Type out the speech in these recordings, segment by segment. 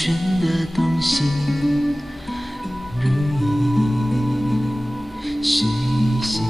是一种很玄的东西，如影随形，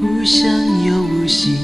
无声又无息，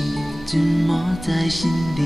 沉默在心底，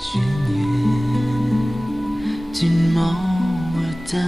眷恋，沉默在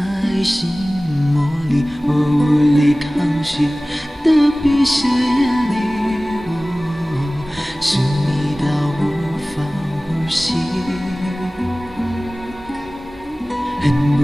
心魔里，我无力抗拒的闭塞眼里。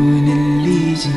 不能立即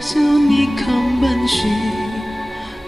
向你扛半去，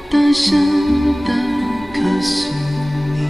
大声的可惜你。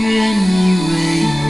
愿意为你，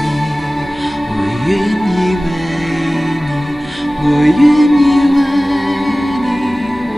我愿意为你，我愿意为你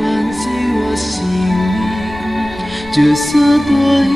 忘记我姓名，就算多一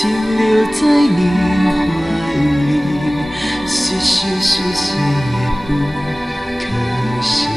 停留在你怀里，是是是谁也不可惜。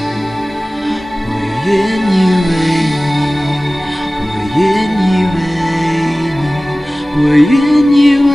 我愿意为你，我愿意为你，我愿意为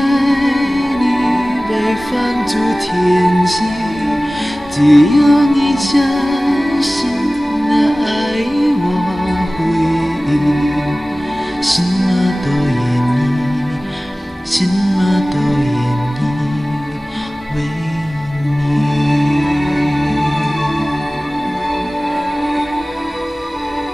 你被放逐天际，只要你真什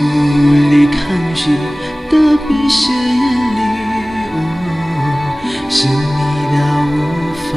无力抗拒的闭塞眼里，哦，是你到无法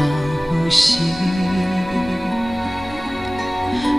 呼吸，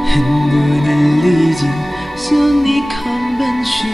恨不能立即向你狂奔去，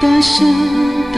大声的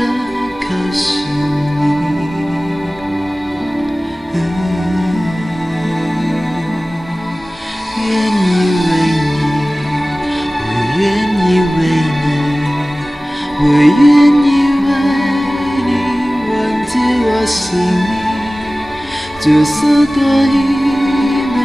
可是你。我愿意为你忘记我姓名，就算多一秒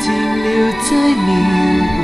停留在你怀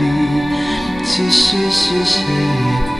里，其实是谁也不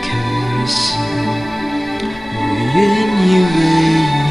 可惜。我愿意为你，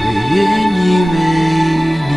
我愿意为你，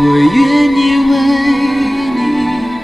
我愿意为你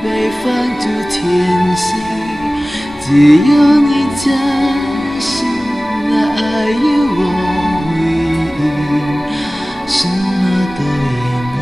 被放逐天际，只要你真心的爱我回应，什么都愿意，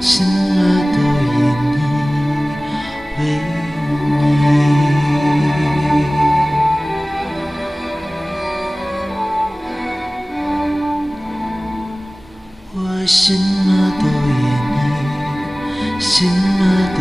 什么都愿意为你。我什么都愿意，什么都